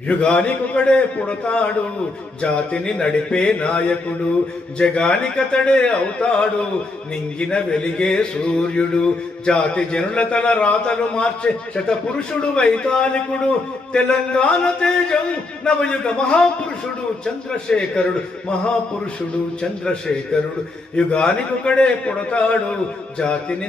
యుగానికొకడే పుడతాడు. జాతిని నడిపే నాయకుడు జగానికతడే అవుతాడు. నింగిన వెలిగే సూర్యుడు జాతి జనుల తల రాతలు మార్చే శతపురుషుడు వైతాళికుడు తెలంగాణ తేజం నవయుగ మహాపురుషుడు చంద్రశేఖరుడు మహాపురుషుడు చంద్రశేఖరుడు. యుగానికొకడే పుడతాడు జాతిని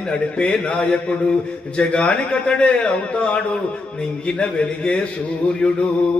నడిపే నాయకుడు జగానికతడే అవుతాడు. నింగిన వెలిగే సూర్యుడు.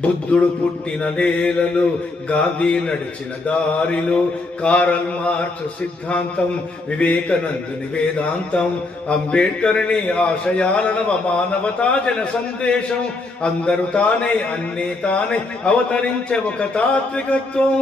బుద్ధుడు పుట్టిన నేలలో గాంధీ నడిచిన దారిలో కారల్ మార్చ్ సిద్ధాంతం వివేకానందుని వేదాంతం అంబేడ్కర్ని ఆశయాలనవ మానవతా జన సందేశం అందరూ తానే అన్నీ తానే అవతరించే ఒక తాత్వికత్వం.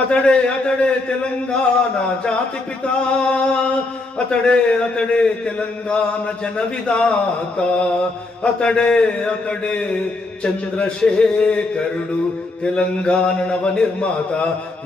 అతడే అతడే తెలంగాణ జాతి పిత. అతడే అతడే తెలంగాణ జన విధాత. అతడే అతడే కరుడు తెలంగాణ నవ నిర్మాత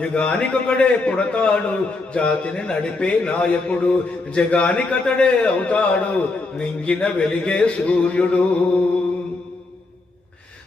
యుగానికొకడే పుడతాడు జాతిని నడిపే నాయకుడు జగానికతడే అవుతాడు నింగిన వెలిగే సూర్యుడు.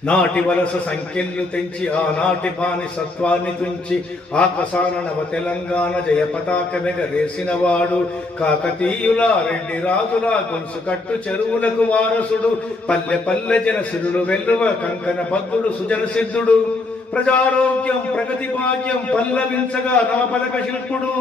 నాటి వలస సంఖ్యలు తెంచి ఆనాటి బాని సత్వాన్ని తుంచి ఆకసాన నవ తెలంగాణ జయ పతాక మెగరేసిన వాడు కాకతీయుల రెడ్డి రాజుల గొలుసు కట్టు చెరువులకు వారసుడు. పల్లె పల్లె జన సిరుడు వెల్లువ కంకణ బద్దుడు సుజన సిద్ధుడు. ప్రజారోగ్యం ప్రగతి భాగ్యం పల్లవించగా నా పలక శిల్పుడు.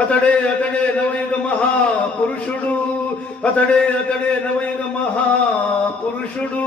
అతడే అతడే నవయుగ మహాపురుషుడు. అతడే అతడే నవయుగ మహాపురుషుడు.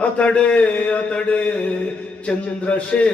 అతడే అతడే చంద్రశేఖరుడు.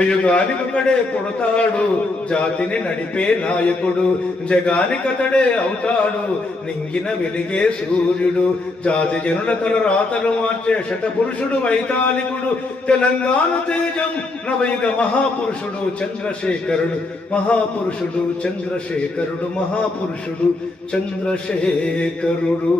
యుగానికొకడే పుడతాడు జాతిని నడిపే నాయకుడు. జగానికతడే అవుతాడు నింగిన వెలిగే సూర్యుడు. జాతి జనుల తల రాతలు మార్చే శతపురుషుడు వైతాళికుడు. తెలంగాణ తేజం నవయుగ మహాపురుషుడు చంద్రశేఖరుడు. మహాపురుషుడు చంద్రశేఖరుడు మహాపురుషుడు చంద్రశేఖరుడు.